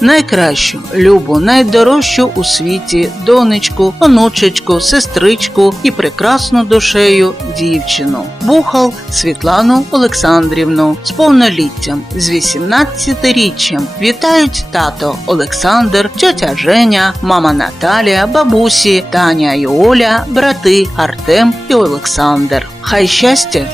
найкращу, любу, найдорожчу у світі донечку, онучечку, сестричку і прекрасну душею дівчину. Бухал Світлану Олександрівну з повноліттям, з 18-річчям. Вітають тато Олександр, тьотя Женя, мама Наталія, бабусі, Таня і Оля, брати Артем і Олександр. Хай щастя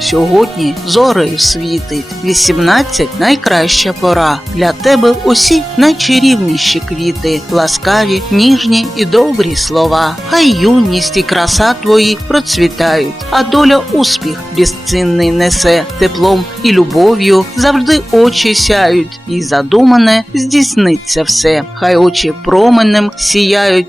сьогодні зорею світить. 18 найкраща пора. Для тебе усі найчарівніші квіти, ласкаві, ніжні і добрі слова. Хай юність і краса твої процвітають, а доля успіх безцінний несе теплом і любов'ю завжди очі сяють, і задумане здійсниться все. Хай очі променем сіяють,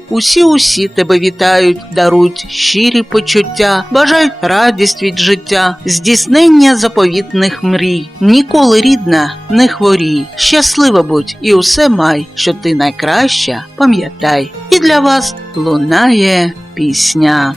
усі усі тебе вітають, дарують щирі почуття, бажають радість від життя, здійснення заповітних мрій. Ніколи рідна, не хворій, щаслива будь і усе май, що ти найкраща, пам'ятай. І для вас лунає пісня.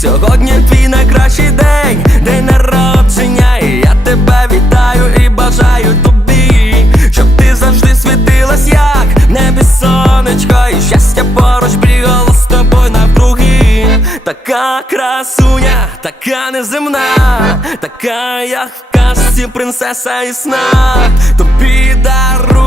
Сьогодні твій найкращий день, день народження, і я тебе вітаю і бажаю тобі, щоб ти завжди світилась, як небі сонечко, і щастя поруч бігало з тобою навкруги. Така красуня, така неземна, така як в казці принцеса і сна. Тобі